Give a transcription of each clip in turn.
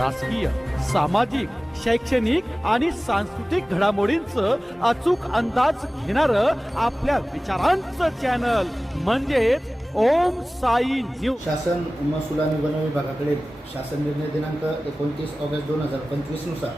राजकीय सामाजिक शैक्षणिक आणि सांस्कृतिक घडामोडींचं अचूक अंदाज घेणार आपल्या विचारांचं चॅनल म्हणजेच ओम साई न्यूज शासन महसूल आणि वन विभागाकडे शासन निर्णय दिनांक एकोणतीस ऑगस्ट दोन हजार पंचवीसनुसार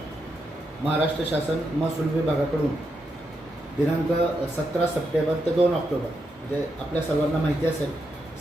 महाराष्ट्र शासन महसूल विभागाकडून दिनांक सतरा सप्टेंबर ते दोन ऑक्टोबर म्हणजे आपल्या सर्वांना माहिती असेल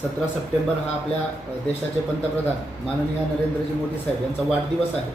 सतरा सप्टेंबर हा आपल्या देशाचे पंतप्रधान माननीय नरेंद्रजी मोदी साहेब यांचा वाढदिवस आहे.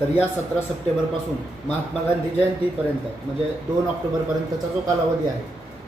तर या सतरा सप्टेंबरपासून महात्मा गांधी जयंतीपर्यंत म्हणजे दोन ऑक्टोबरपर्यंतचा जो कालावधी आहे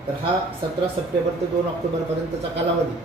तर हा सतरा सप्टेंबर ते दोन ऑक्टोबरपर्यंतचा कालावधी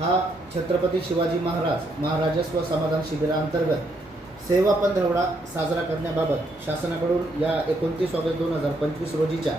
हा छत्रपती शिवाजी महाराज महाराजस्व समाधान शिबिराअंतर्गत सेवा पंधरवडा साजरा करण्याबाबत शासनाकडून या एकोणतीस ऑगस्ट दोन हजार पंचवीस रोजीच्या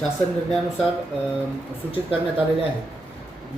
शासन निर्णयानुसार सूचित करण्यात आलेले आहे.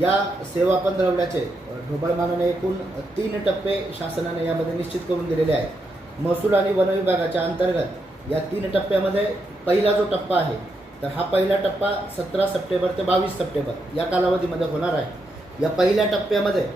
या सेवा पंधरवड्याचे ढोबळ ढोबळमानाने एकूण तीन टप्पे शासनाने यामध्ये निश्चित करून दिलेले आहेत. महसूल आणि वन विभागाच्या अंतर्गत या तीन टप्प्यामध्ये पहिला जो टप्पा आहे तर हा पहिला टप्पा सतरा सप्टेंबर ते बावीस सप्टेंबर या कालावधीमध्ये होणार आहे. या पहिल्या टप्प्यामध्ये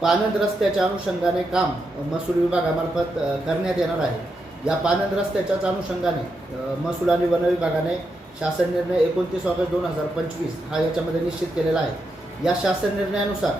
पानंद रस्त्याच्या अनुषंगाने काम महसूल विभागामार्फत करण्यात येणार आहे. या पानंद रस्त्याच्याच अनुषंगाने महसूल आणि वन विभागाने शासन निर्णय एकोणतीस ऑगस्ट दोन हजार पंचवीस हा याच्यामध्ये निश्चित केलेला आहे. या शासन निर्णयानुसार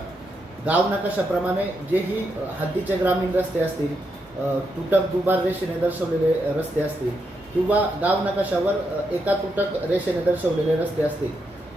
गाव नकाशाप्रमाणे जेही ही हद्दीचे ग्रामीण रस्ते असतील तुटक दुबार रेषेने दर्शवलेले रस्ते असतील किंवा गाव नकाशावर एका तुटक रेषेने दर्शवलेले रस्ते असतील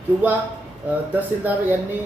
किंवा तहसीलदार यांनी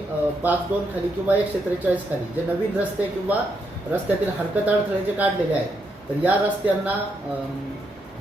पाच दोन खाली किंवा एकशे त्रेचाळीस खाली जे नवीन रस्ते किंवा रस्त्यातील हरकत अडथळे जे काढलेले आहेत तर या रस्त्यांना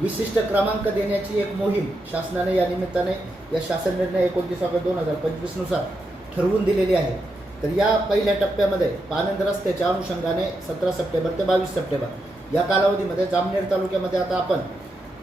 विशिष्ट क्रमांक देण्याची एक मोहीम शासनाने या निमित्ताने या शासन निर्णय एकोणतीस ऑगस्ट दोन हजार पंचवीसनुसार ठरवून दिलेली आहे. तर या पहिल्या टप्प्यामध्ये पानंद रस्त्याच्या अनुषंगाने सतरा सप्टेंबर ते बावीस सप्टेंबर या कालावधीमध्ये जामनेर तालुक्यामध्ये आता आपण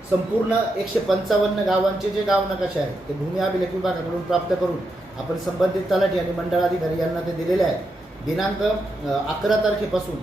संपूर्ण एकशे पंचावन्न गावांचे जे गाव नकाशे आहेत ते भूमी अभिलेख विभागाकडून प्राप्त करून आपण संबंधित तलाठी आणि मंडळाधिकारी यांना ते दिलेले आहेत. दिनांक अकरा तारखेपासून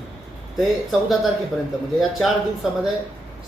ते चौदा तारखेपर्यंत म्हणजे या चार दिवसामध्ये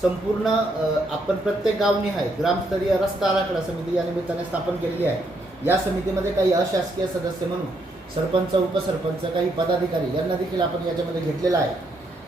संपूर्ण आपण प्रत्येक गावनिहाय ग्रामस्तरीय रस्ता आराखडा समिती या निमित्ताने स्थापन केलेली आहे. या समितीमध्ये काही अशासकीय सदस्य म्हणून सरपंच उपसरपंच काही पदाधिकारी यांना देखील आपण याच्यामध्ये घेतलेला आहे.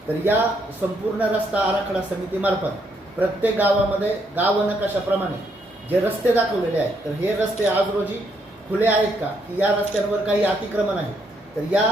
तर या संपूर्ण रस्ता आराखडा समितीमार्फत प्रत्येक गावामध्ये गाव नकाशाप्रमाणे जे रस्ते दाखवलेले आहेत तर हे रस्ते आज रोजी खुले आहेत का? की या रस्त्यांवर काही अतिक्रमण आहे? तर या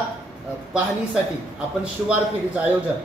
पाहणीसाठी आपण शिवार फेरीचं आयोजन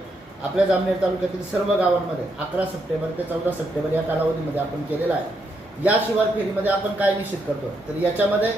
आपल्या जामनेर तालुक्यातील सर्व गावांमध्ये अकरा सप्टेंबर ते चौदा सप्टेंबर या कालावधीमध्ये आपण केलेला आहे. या शिवार फेरीमध्ये आपण काय निश्चित करतो? तर याच्यामध्ये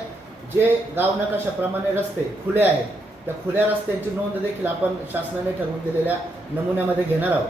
जे गाव नकाशाप्रमाणे रस्ते खुले आहेत त्या खुल्या रस्त्यांची नोंद देखील आपण शासनाने ठरवून दिलेल्या नमुन्यामध्ये घेणार आहोत.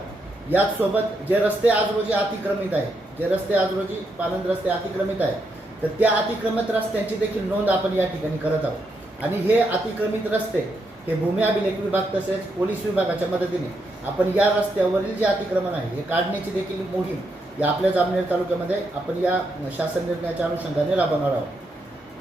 याच सोबत जे रस्ते आज रोजी अतिक्रमित आहेत जे रस्ते आज रोजी पालन रस्ते अतिक्रमित आहेत तर त्या अतिक्रमित रस्त्यांची देखील नोंद आपण या ठिकाणी करत आहोत. आणि हे अतिक्रमित रस्ते हे भूमी अभिलेख विभाग तसेच पोलीस विभागाच्या मदतीने आपण या रस्त्यावरील जे अतिक्रमण आहे हे काढण्याची देखील मोहीम या आपल्या जामनेर तालुक्यामध्ये आपण या शासन निर्णयाच्या अनुषंगाने राबवणार आहोत.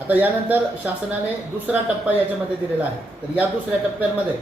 आता यानंतर शासनाने दुसरा टप्पा याच्यामध्ये दिलेला आहे. तर या दुसऱ्या टप्प्यांमध्ये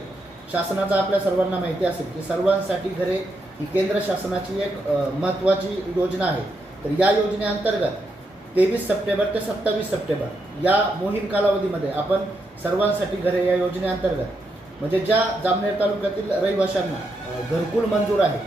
शासनाचा आपल्या सर्वांना माहिती असेल की सर्वांसाठी घरे ही केंद्र शासनाची एक महत्त्वाची योजना आहे. तर या योजनेअंतर्गत तेवीस सप्टेंबर ते सत्तावीस सप्टेंबर या मोहीम कालावधीमध्ये आपण सर्वांसाठी घरे या योजनेअंतर्गत म्हणजे ज्या जामनेर तालुक्यातील रहिवाशांना घरकुल मंजूर आहे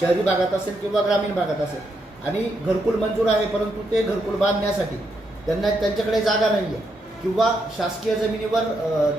शहरी भागात असेल किंवा ग्रामीण भागात असेल आणि घरकुल मंजूर आहे परंतु ते घरकुल बांधण्यासाठी त्यांना त्यांच्याकडे जागा नाही आहे किंवा शासकीय जमिनीवर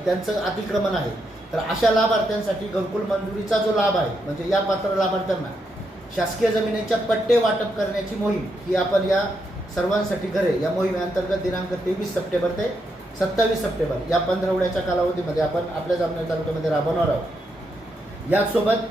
त्यांचं अतिक्रमण आहे तर अशा लाभार्थ्यांसाठी घरकुल मंजुरीचा जो लाभ आहे म्हणजे या पात्र लाभार्थ्यांना शासकीय जमिनीच्या पट्टे वाटप करण्याची मोहीम ही आपण या सर्वांसाठी घरे. या मोहिमेअंतर्गत दिनांक तेवीस सप्टेंबर ते सत्तावीस सप्टेंबर या पंधरवड्याच्या कालावधीमध्ये आपण आपल्या जामनेर तालुक्यामध्ये राबवणार आहोत. याचसोबत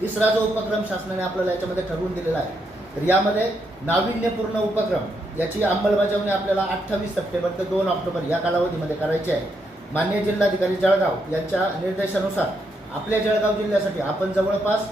तिसरा जो उपक्रम शासनाने आपल्याला याच्यामध्ये ठरवून दिलेला आहे तर यामध्ये नाविन्यपूर्ण उपक्रम याची अंमलबजावणी आपल्याला अठ्ठावीस सप्टेंबर ते दोन ऑक्टोबर या कालावधीमध्ये करायची आहे. मान्य जिल्हाधिकारी जळगाव यांच्या निर्देशानुसार आपल्या जळगाव जिल्ह्यासाठी आपण जवळपास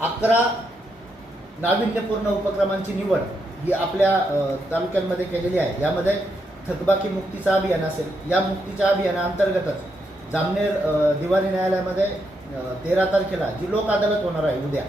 अकरा नाविन्यपूर्ण उपक्रमांची निवड ही आपल्या तालुक्यांमध्ये केलेली आहे. यामध्ये थकबाकी मुक्तीचं अभियान असेल. या मुक्तीच्या अभियानाअंतर्गतच जामनेर दिवाळी न्यायालयामध्ये तेरा तारखेला जी लोक अदालत होणार आहे उद्या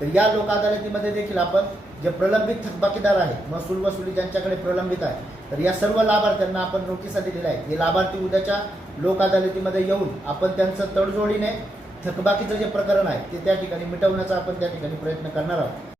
तर या लोक अदालतीमध्ये देखील आपण जे प्रलंबित थकबाकीदार आहे महसूल वसुली ज्यांच्याकडे प्रलंबित आहे तर या सर्व लाभार्थ्यांना आपण नोटिसा दिलेल्या आहेत. हे लाभार्थी उद्याच्या लोक अदालतीमध्ये येऊन आपण त्यांचं तडजोडीने थकबाकीचं जे प्रकरण आहे ते त्या ठिकाणी मिटवण्याचा आपण त्या ठिकाणी प्रयत्न करणार आहोत.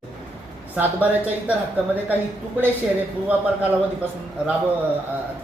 सातबाऱ्याच्या इतर हक्कामध्ये काही तुकडे शेरे पूर्वापार कालावधीपासून राब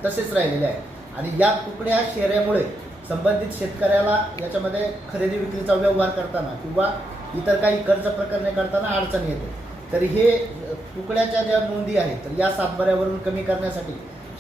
तसेच राहिलेले आहेत. आणि या तुकड्या शेऱ्यामुळे संबंधित शेतकऱ्याला याच्यामध्ये खरेदी विक्रीचा व्यवहार करताना किंवा इतर काही कर्ज प्रकरणे करताना अडचण येते. तर हे तुकड्याच्या ज्या नोंदी आहेत तर या सातबाऱ्यावरून कमी करण्यासाठी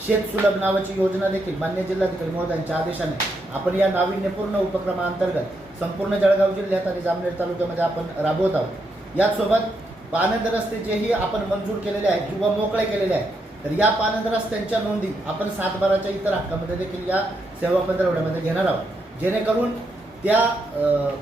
शेत सुलभ नावाची योजना देखील मान्य जिल्हाधिकारी महोदयांच्या आदेशाने आपण या नाविन्यपूर्ण उपक्रमाअंतर्गत संपूर्ण जळगाव जिल्ह्यात आणि जामनेर तालुक्यामध्ये आपण राबवत आहोत. याचसोबत पानंद रस्ते जेही आपण मंजूर केलेले आहेत किंवा मोकळे केलेले आहेत. तर या पानंद रस्त्यांच्या नोंदी आपण सातबाराच्या इतर हक्कामध्ये देखील या सेवा पंधरवड्यामध्ये घेणार आहोत. जेणेकरून त्या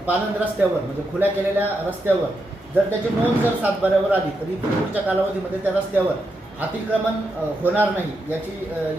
पानंद रस्त्यावर म्हणजे खुल्या केलेल्या रस्त्यावर जर त्याची नोंद जर सातबाऱ्यावर आली तर इथून पुढच्या कालावधीमध्ये त्या रस्त्यावर अतिक्रमण होणार नाही याची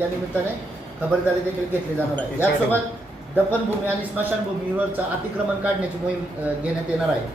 या निमित्ताने खबरदारी देखील घेतली जाणार आहे. यासोबत दफनभूमी आणि स्मशानभूमीवरचं अतिक्रमण काढण्याची मोहीम घेण्यात येणार आहे.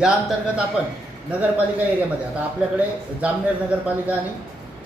या अंतर्गत आपण नगरपालिका एरियामध्ये. आता आपल्याकडे जामनेर नगरपालिका आणि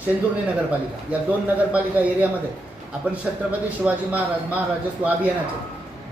शेंदुर्णी नगरपालिका या दोन नगरपालिका एरियामध्ये आपण छत्रपती शिवाजी महाराज महाराजस्व अभियानाचे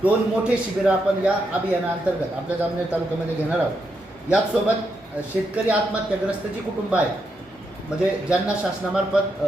दोन मोठे शिबिरं आपण या अभियानाअंतर्गत आपल्या जामनेर तालुक्यामध्ये घेणार आहोत. याचसोबत शेतकरी आत्महत्याग्रस्त जी कुटुंब आहेत म्हणजे ज्यांना शासनामार्फत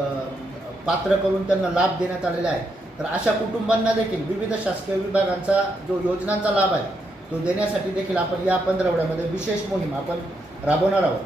पात्र करून त्यांना लाभ देण्यात आलेला आहे. तर अशा कुटुंबांना देखील विविध शासकीय विभागांचा जो योजनांचा लाभ आहे तो देण्यासाठी देखील आपण या पंधरवड्यामध्ये विशेष मोहीम आपण राबवणार आहोत.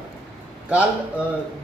काल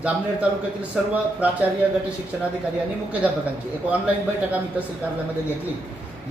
जामनेर तालुक्यातील सर्व प्राचार्य गट शिक्षणाधिकारी आणि मुख्याध्यापकांची एक ऑनलाईन बैठक आम्ही तहसील कार्यालयामध्ये घेतली.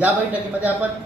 या बैठकीमध्ये आपण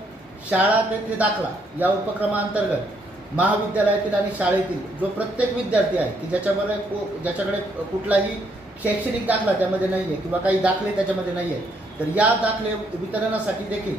शाळा ते दाखला या उपक्रमाअंतर्गत महाविद्यालयातील आणि शाळेतील जो प्रत्येक विद्यार्थी आहे की ज्याच्यामध्ये को- ज्याच्याकडे कुठलाही शैक्षणिक दाखला त्यामध्ये नाही आहे किंवा काही दाखले त्याच्यामध्ये नाही आहेत तर या दाखले वितरणासाठी देखील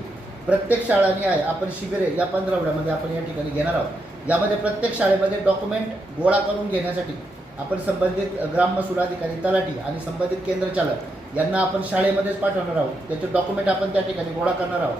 प्रत्येक शाळा आहे आपण शिबिरे या पंधरावड्यामध्ये आपण या ठिकाणी घेणार आहोत. यामध्ये प्रत्येक शाळेमध्ये डॉक्युमेंट गोळा करून घेण्यासाठी आपण संबंधित ग्राम महसूल अधिकारी तलाठी आणि संबंधित केंद्र चालक यांना आपण शाळेमध्येच पाठवणार आहोत. त्याचे डॉक्युमेंट आपण त्या ठिकाणी गोळा करणार आहोत.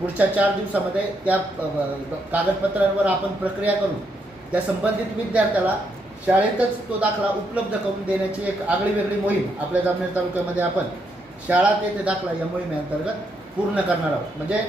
पुढच्या चार दिवसामध्ये त्या कागदपत्रांवर आपण प्रक्रिया करून त्या संबंधित विद्यार्थ्याला शाळेतच तो दाखला उपलब्ध करून देण्याची एक आगळी वेगळी मोहीम आपल्या जामनेर तालुक्यामध्ये आपण शाळा ते दाखला या मोहिमेअंतर्गत पूर्ण करणार आहोत. म्हणजे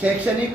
शैक्षणिक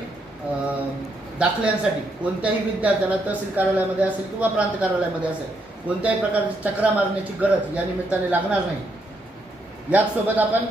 दाखल्यांसाठी कोणत्याही विद्यार्थ्याला तहसील कार्यालयामध्ये असेल किंवा प्रांत कार्यालयामध्ये असेल कोणत्याही प्रकारची चक्रा मारण्याची गरज या निमित्ताने लागणार नाही. याचसोबत आपण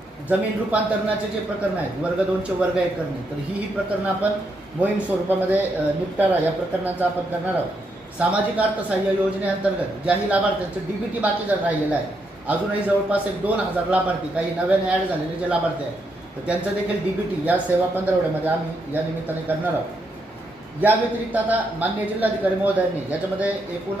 जमीन रूपांतरणाचे जे प्रकरण आहेत वर्ग दोनचे वर्ग एक करणे तर ही ही प्रकरणं आपण मोहीम स्वरूपामध्ये निपटारा या प्रकरणांचा आपण करणार आहोत. सामाजिक अर्थसहाय्य योजनेअंतर्गत ज्याही लाभार्थ्यांचं डीबीटी बाकी जर राहिलेलं आहे अजूनही जवळपास एक दोन हजार लाभार्थी काही नव्याने ॲड झालेले जे लाभार्थी आहेत तर त्यांचं देखील डीबीटी या सेवा पंधरवड्यामध्ये आम्ही या निमित्ताने करणार आहोत. या व्यतिरिक्त आता मान्य जिल्हाधिकारी महोदयांनी याच्यामध्ये एकूण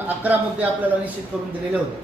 अकरा मुद्दे आपल्याला निश्चित करून दिलेले होते.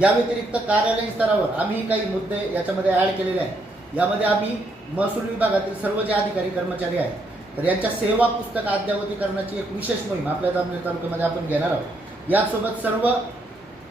या व्यतिरिक्त कार्यालयीन स्तरावर आम्ही काही मुद्दे याच्यामध्ये ॲड केलेले आहेत. यामध्ये आम्ही महसूल विभागातील सर्व जे अधिकारी कर्मचारी आहेत तर यांच्या सेवा पुस्तक अद्यावतीकरणाची एक विशेष मोहीम आपल्या जामनेर तालुक्यामध्ये आपण घेणार आहोत. यासोबत सर्व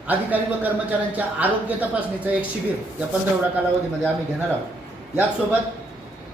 अधिकारी व कर्मचाऱ्यांच्या आरोग्य तपासणीचं एक शिबिर या पंधरवडा कालावधीमध्ये आम्ही घेणार आहोत. याचसोबत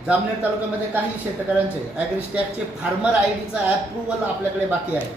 जामनेर तालुक्यामध्ये काही शेतकऱ्यांचे ॲग्रिस्टॅकचे फार्मर आय डीचा ॲप्रुव्हल आपल्याकडे बाकी आहे.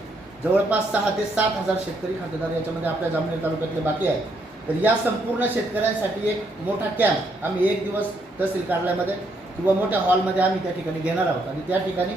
जवळपास सहा ते सात हजार शेतकरी खातेदार याच्यामध्ये आपल्या जामनेर तालुक्यातले बाकी आहेत. तर या संपूर्ण शेतकऱ्यांसाठी एक मोठा कॅम्प आम्ही एक दिवस तहसील कार्यालयामध्ये किंवा मोठ्या हॉलमध्ये आम्ही त्या ठिकाणी घेणार आहोत. आणि त्या ठिकाणी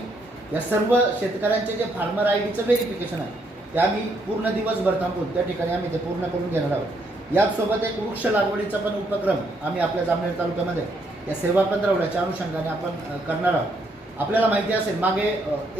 या सर्व शेतकऱ्यांचे जे फार्मर आय डीचं व्हेरिफिकेशन आहे ते आम्ही पूर्ण दिवसभर थांबून त्या ठिकाणी आम्ही ते पूर्ण करून घेणार आहोत. याचसोबत एक वृक्ष लागवडीचा पण उपक्रम आम्ही आपल्या जामनेर तालुक्यामध्ये या सेवा पंधरवड्याच्या अनुषंगाने आपण करणार आहोत. आपल्याला माहिती असेल मागे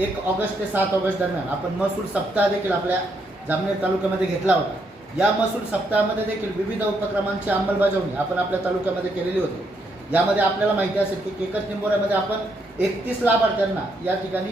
एक ऑगस्ट ते सात ऑगस्ट दरम्यान आपण महसूल सप्ताह देखील आपल्या जामनेर तालुक्यामध्ये घेतला होता. या महसूल सप्ताहामध्ये देखील विविध उपक्रमांची अंमलबजावणी आपण आपल्या तालुक्यामध्ये केलेली होती. यामध्ये आपल्याला माहिती असेल की केकच निंबोऱ्यामध्ये आपण एकतीस लाभार्थ्यांना या ठिकाणी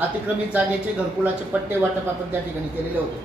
अतिक्रमित जागेचे घरकुलाचे पट्टे वाटप आपण त्या ठिकाणी केलेले होते.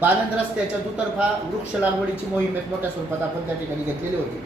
पानंद रस्त्याच्या दुतर्फा वृक्ष लागवडीची मोहीम एक मोठ्या स्वरूपात आपण त्या ठिकाणी घेतलेली होती.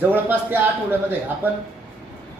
जवळपास त्या आठवड्यामध्ये आपण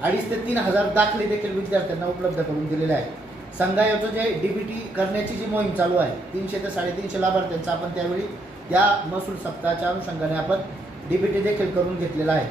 अडीच ते तीन हजार दाखले देखील विद्यार्थ्यांना उपलब्ध करून दिलेले आहेत. संघाचं जे डीबीटी करण्याची जी मोहीम चालू आहे तीनशे ते साडेतीनशे लाभार्थ्यांचा आपण त्यावेळी या महसूल सप्ताहाच्या अनुषंगाने आपण डीबीटी देखील करून घेतलेला आहे.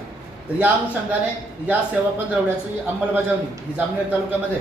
तर या अनुषंगाने या सेवा पंधरवड्याची अंमलबजावणी ही जामनेर तालुक्यामध्ये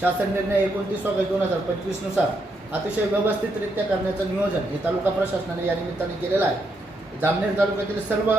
शासन निर्णय एकोणतीस ऑगस्ट दोन हजार पंचवीसनुसार अतिशय व्यवस्थितरित्या करण्याचं नियोजन हे तालुका प्रशासनाने या निमित्ताने केलेलं आहे. जामनेर तालुक्यातील सर्व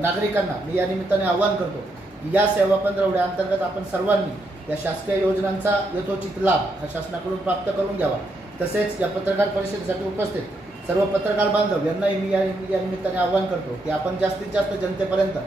नागरिकांना मी या निमित्ताने आवाहन करतो की या सेवा पंधरवड्या अंतर्गत आपण सर्वांनी या शासकीय योजनांचा यथोचित लाभ हा शासनाकडून प्राप्त करून घ्यावा. तसेच या पत्रकार परिषदेसाठी उपस्थित सर्व पत्रकार बांधव यांनाही मी या या निमित्ताने आवाहन करतो की आपण जास्तीत जास्त जनतेपर्यंत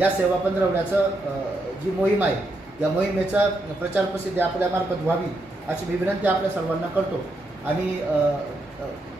या सेवा पंधरवड्याचं जी मोहीम आहे या मोहिमेचा प्रचार प्रसिद्धी आपल्यामार्फत व्हावी अशी मी विनंती आपल्या सर्वांना करतो. आणि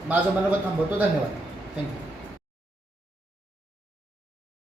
माझं मनोगत थांबवतो. धन्यवाद. थँक्यू